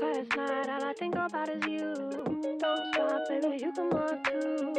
Last night, all I think about is you. Don't stop, baby, you can walk too.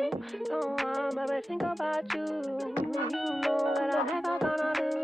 Don't want, baby, think about you. You know that I'm never gonna lose.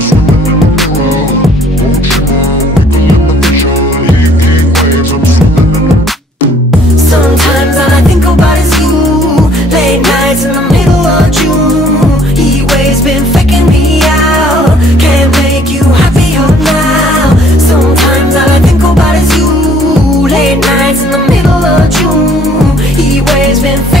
Been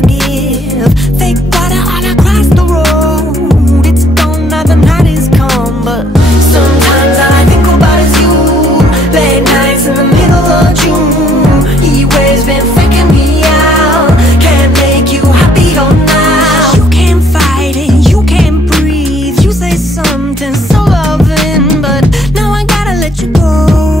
something so loving But now I gotta let you go.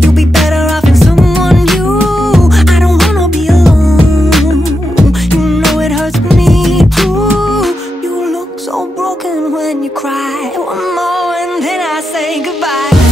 You'll be better off in someone new I don't wanna be alone. You know it hurts me too. You look so broken when you cry. One more and then I say goodbye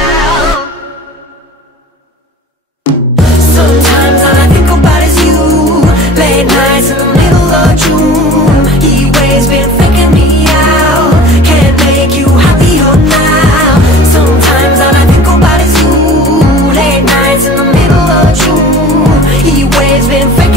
been fake.